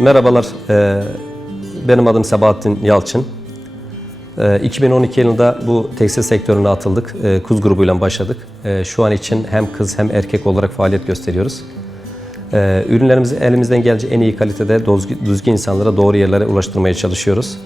merhabalar. Ee, benim adım Sebahattin Yalçın. Ee, 2012 yılında bu tekstil sektörüne atıldık. Ee, Kuz grubuyla başladık. Şu an için hem kız hem erkek olarak faaliyet gösteriyoruz. Ürünlerimizi elimizden gelince en iyi kalitede düzgün insanlara doğru yerlere ulaştırmaya çalışıyoruz.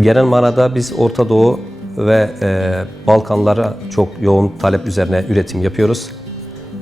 Genel manada biz Orta Doğu ve e, Balkanlara çok yoğun talep üzerine üretim yapıyoruz.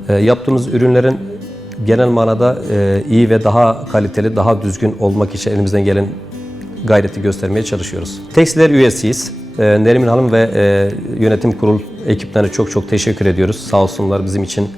E, yaptığımız ürünlerin genel manada e, iyi ve daha kaliteli, daha düzgün olmak için elimizden gelen gayreti göstermeye çalışıyoruz. Tekstil'ler üyesiyiz. E, Nerimin Hanım ve e, yönetim kurul ekiplerine çok çok teşekkür ediyoruz. Sağ olsunlar bizim için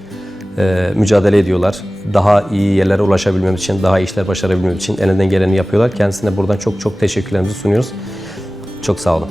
e, mücadele ediyorlar. Daha iyi yerlere ulaşabilmemiz için, daha iyi işler başarabilmemiz için elinden geleni yapıyorlar. Kendisine buradan çok çok teşekkürlerimizi sunuyoruz. Çok sağ olun.